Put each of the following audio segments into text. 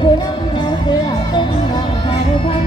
ผู้นำเขาเสือตุ้มหลังเขาพัน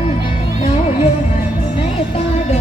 เขาอยู่หันในตาเด็ก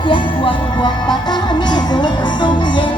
เสียงหวงหวงปากกาไม่ดูตรงเย็น